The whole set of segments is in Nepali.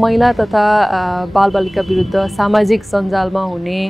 महिला तथा बालबालिका विरुद्ध सामाजिक सञ्जालमा हुने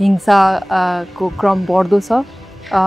हिंसाको क्रम बढ्दो छ।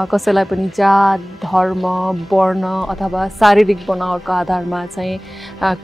कसैलाई पनि जात धर्म वर्ण अथवा शारीरिक बनावटको आधारमा चाहिँ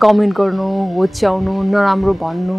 कमेन्ट गर्नु होच्याउनु नराम्रो भन्नु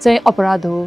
चाहिँ अपराध हो।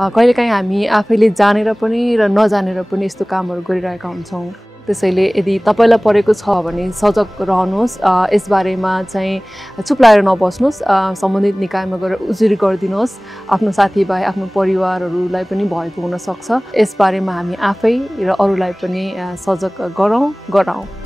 कहिलेकाहीँ हामी आफैले जानेर पनि र नजानेर पनि यस्तो कामहरू गरिरहेका हुन्छौँ। त्यसैले यदि तपाईँलाई परेको छ भने सजग रहनुहोस् यसबारेमा चाहिँ चुप लागेर नबस्नुहोस् सम्बन्धित निकायमा गएर उजुरी गरिदिनुहोस् आफ्नो साथीभाइ आफ्नो परिवारहरूलाई पनि भएको हुनसक्छ। यसबारेमा हामी आफै र अरूलाई पनि सजग गरौँ गराउँ।